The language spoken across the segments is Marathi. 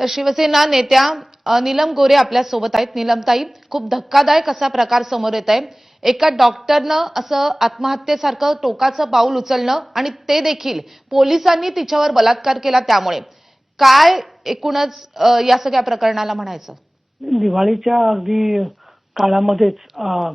तर शिवसेना नेत्या नीलम गोरे आपल्यासोबत आहेत. नीलमताई खूप धक्कादायक असा प्रकार समोर येत आहे एका डॉक्टरनं असं आत्महत्येसारखं टोकाचं पाऊल उचलणं आणि ते देखील पोलिसांनी तिच्यावर बलात्कार केला त्यामुळे. काय एकूणच या सगळ्या प्रकरणाला म्हणायचं? दिवाळीच्या अगदी काळामध्येच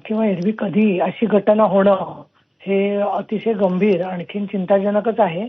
किंवा एरवी कधी अशी घटना होणं हे अतिशय गंभीर आणखीन चिंताजनकच आहे.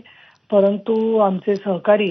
परंतु आमचे सहकारी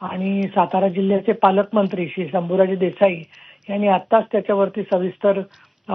आणि सातारा जिल्ह्याचे पालकमंत्री श्री शंभूराजे देसाई यांनी आत्ताच त्याच्यावरती सविस्तर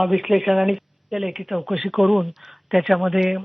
विश्लेषण आणि केलंय की चौकशी करून त्याच्यामध्ये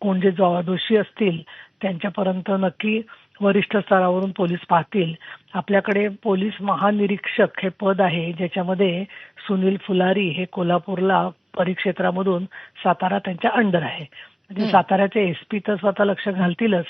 कोण जे दोषी असतील त्यांच्यापर्यंत नक्की वरिष्ठ स्तरावरून पोलीस पाहतील. आपल्याकडे पोलीस महानिरीक्षक हे पद आहे ज्याच्यामध्ये सुनील फुलारी हे कोल्हापूरला परिक्षेत्रामधून सातारा त्यांच्या अंडर आहे. म्हणजे साताऱ्याचे एसपी तर स्वतः लक्ष घालतीलच.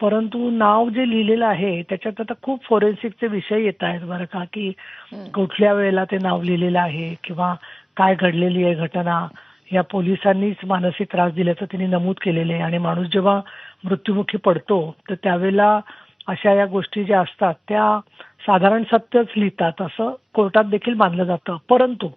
परंतु नाव जे लिहिलेलं आहे त्याच्यात आता खूप फोरेन्सिकचे विषय येत आहेत बरं का की कुठल्या वेळेला ते नाव लिहिलेलं आहे किंवा काय घडलेली आहे घटना. या पोलिसांनीच मानसिक त्रास दिल्याचं त्यांनी नमूद केलेलं आहे. आणि माणूस जेव्हा मृत्युमुखी पडतो तर त्यावेळेला अशा या गोष्टी ज्या असतात त्या साधारण सत्यच लिहितात असं कोर्टात देखील मानलं जातं. परंतु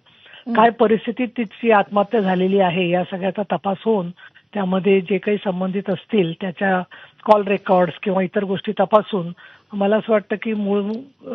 काय परिस्थितीत तिची आत्महत्या झालेली आहे या सगळ्याचा तपास होऊन त्यामध्ये जे काही संबंधित असतील त्याच्या कॉल रेकॉर्ड्स किंवा इतर गोष्टी तपासून मला असं वाटतं की मूळ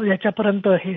याच्यापर्यंत हे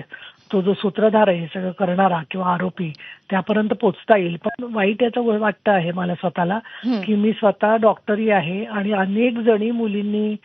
तो जो सूत्रधार आहे हे सगळं करणारा किंवा आरोपी त्यापर्यंत पोचता येईल पण वाईट याचं वाटतं आहे मला स्वतःला. की मी स्वतः डॉक्टरी आहे आणि अनेक जणी मुलींनी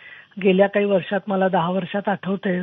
गेल्या काही वर्षात मला दहा वर्षात आठवतंय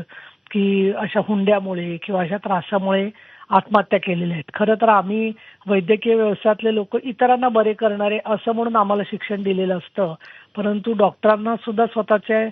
की अशा हुंड्यामुळे किंवा अशा त्रासामुळे आत्महत्या केलेल्या आहेत. खरं तर आम्ही वैद्यकीय व्यवसायातले लोक इतरांना बरे करणारे असं म्हणून आम्हाला शिक्षण दिलेलं असतं. परंतु डॉक्टरांना सुद्धा स्वतःचे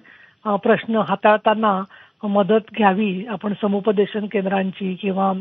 प्रश्न हाताळताना मदत घ्यावी आपण समुपदेशन केंद्रांची किंवा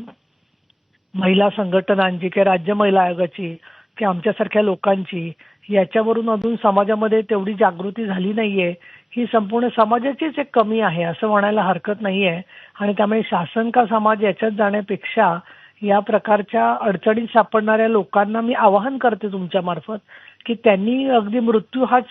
महिला संघटनांची किंवा राज्य महिला आयोगाची की आमच्यासारख्या लोकांची. याच्यावरून अजून समाजामध्ये तेवढी जागृती झाली नाहीये. ही संपूर्ण समाजाचीच एक कमी आहे असं म्हणायला हरकत नाहीये. आणि त्यामुळे शासन का समाज याच्यात जाण्यापेक्षा या प्रकारच्या अडचणीत सापडणाऱ्या लोकांना मी आवाहन करते तुमच्या मार्फत की त्यांनी अगदी मृत्यू हाच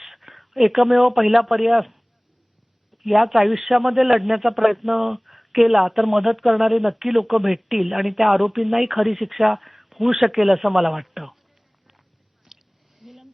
एकमेव पहिला पर्याय याच आयुष्यामध्ये लढण्याचा प्रयत्न केला तर मदत करणारे नक्की लोक भेटतील आणि त्या आरोपींनाही खरी शिक्षा होऊ शकेल असं मला वाटतं.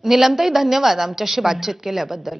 नीलमताई धन्यवाद आमच्याशी बातचीत केल्याबद्दल.